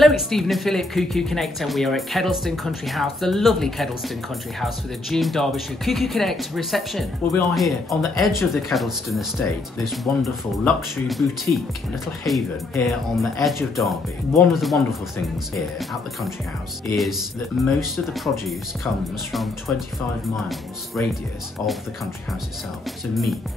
Hello, it's Stephen and Philip, KuKu Connect, and we are at Kedleston Country House, the lovely Kedleston Country House, for the June Derbyshire KuKu Connect reception. Well, we are here on the edge of the Kedleston estate, this wonderful luxury boutique, little haven here on the edge of Derby. One of the wonderful things here at the Country House is that most of the produce comes from 25 miles radius of the Country House itself. So meat,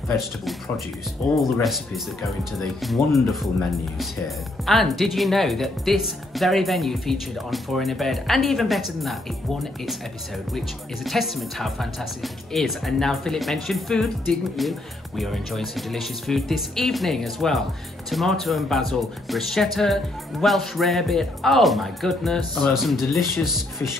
vegetable, produce, all the recipes that go into the wonderful menus here. And did you know that this very venue featured on Four in a Bed, and even better than that, it won its episode, which is a testament to how fantastic it is. And now Philip mentioned food, didn't you? We are enjoying some delicious food this evening as well. Tomato and basil bruschetta, Welsh rarebit, oh my goodness. Well, some delicious fish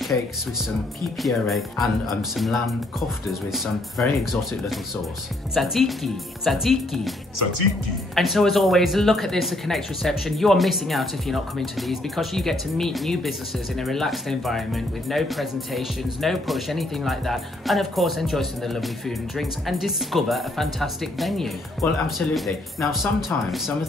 cakes with some pea puree and um, some lamb koftas with some very exotic little sauce. Tzatziki, tzatziki. Tzatziki. And so as always, look at this, the Connect reception. You are missing out if you're not coming to these because you get to meet new businesses in a relaxed environment with no presentations, no push, anything like that. And of course, enjoy some of the lovely food and drinks and discover a fantastic venue. Well, absolutely. Now, sometimes some of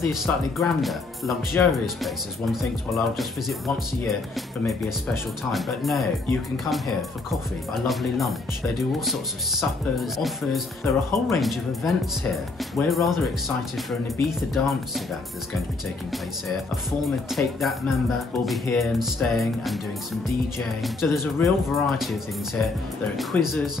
these slightly grander, luxurious places, one thinks, well, I'll just visit once a year for maybe a special time. But no, you can come here for coffee, a lovely lunch. They do all sorts of suppers, offers. There are a whole range of events here. We're rather excited for an Ibiza dance event that's going to be taking place here. A former Take That member will be here and staying and doing some DJing. So there's a real variety of things here. There are quizzes,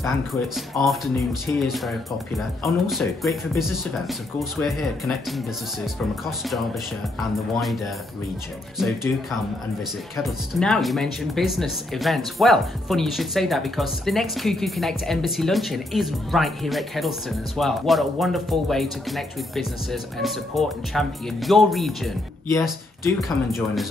banquets, afternoon tea is very popular, and also great for business events. Of course, we're here connecting businesses from across Derbyshire and the wider region. So do come and visit Kedleston. Now you mentioned business events. Well, funny you should say that because the next KuKu Connect Embassy Luncheon is right here at Kedleston as well. What a wonderful way to connect with businesses and support and champion your region. Yes, do come and join us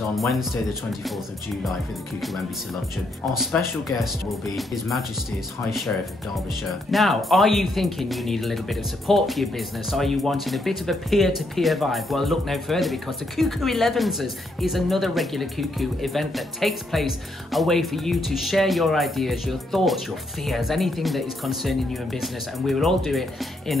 on Wednesday, the 24th of July for the KuKu Luncheon. Our special guest will be His Majesty's High Sheriff of Derbyshire. Now, are you thinking you need a little bit of support for your business? Are you wanting a bit of a peer-to-peer vibe? Well, look no further because the KuKu 11s is another regular KuKu event that takes place a way for you to share your ideas, your thoughts, your fears, anything that is concerning you in business. And we will all do it in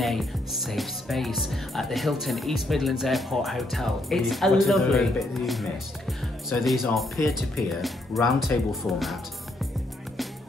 a safe space at the Hilton East Midlands Airport Hotel. It's We've a lovely... bit that you've missed. So these are peer-to-peer, roundtable format,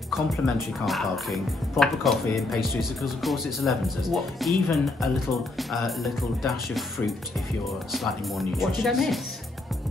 complimentary car parking, proper coffee and pastries because of course it's 11s. What? Even a little uh, little dash of fruit if you're slightly more nutritious. What did I miss?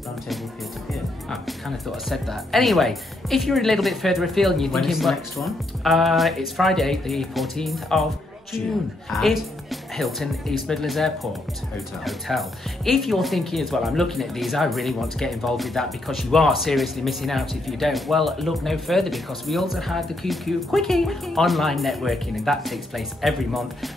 Roundtable peer-to-peer. I kind of thought I said that. Anyway, if you're a little bit further afield and you're When is thinking, the well, next one? Uh, it's Friday, the 14th of June. June. At? If Hilton East Midlands Airport Hotel. Hotel. If you're thinking as well, I'm looking at these, I really want to get involved with that because you are seriously missing out if you don't. Well, look no further because we also had the KuKu Quickie, online networking and that takes place every month.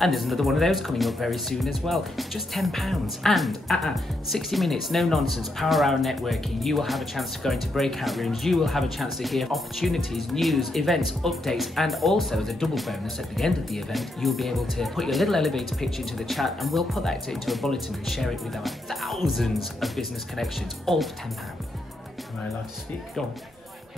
And there's another one of those coming up very soon as well. It's just £10. And uh-uh, 60 minutes, no nonsense, power hour networking. You will have a chance to go into breakout rooms. You will have a chance to hear opportunities, news, events, updates, and also as a double bonus at the end of the event, you'll be able to put your little elevator pitch into the chat and we'll put that into a bulletin and share it with our thousands of business connections, all for £10. Am I allowed to speak? Go on.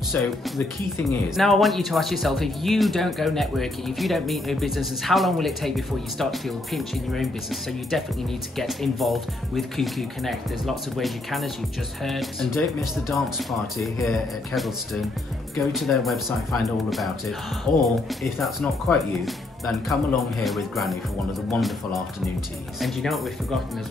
So the key thing is Now I want you to ask yourself, if you don't go networking, if you don't meet new businesses, how long will it take before you start to feel the pinch in your own business? So you definitely need to get involved with KuKu Connect. There's lots of ways you can, as you've just heard. And don't miss the dance party here at Kedleston. Go to their website, find all about it. Or if that's not quite you, then come along here with Granny for one of the wonderful afternoon teas. And you know what we've forgotten as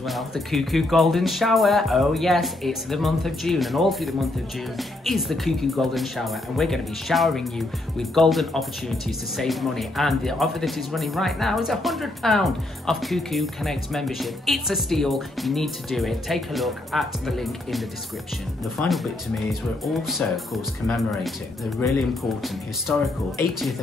well? The KuKu Golden Shower. Oh yes, it's the month of June and all through the month of June is the KuKu Golden Shower and we're going to be showering you with golden opportunities to save money and the offer that is running right now is a £100 off KuKu Connect membership. It's a steal, you need to do it. Take a look at the link in the description. The final bit to me is we're also, of course, commemorating the really important historical 80th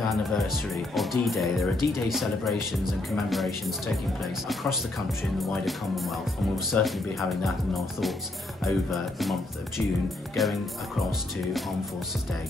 anniversary of D-Day. There are D-Day celebrations and commemorations taking place across the country and the wider Commonwealth, and we'll certainly be having that in our thoughts over the month of June, going across to Armed Forces Day.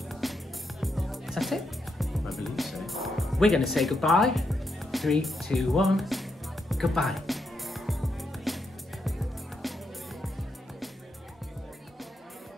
Is that it? I believe so. We're going to say goodbye. Three, two, one. Goodbye.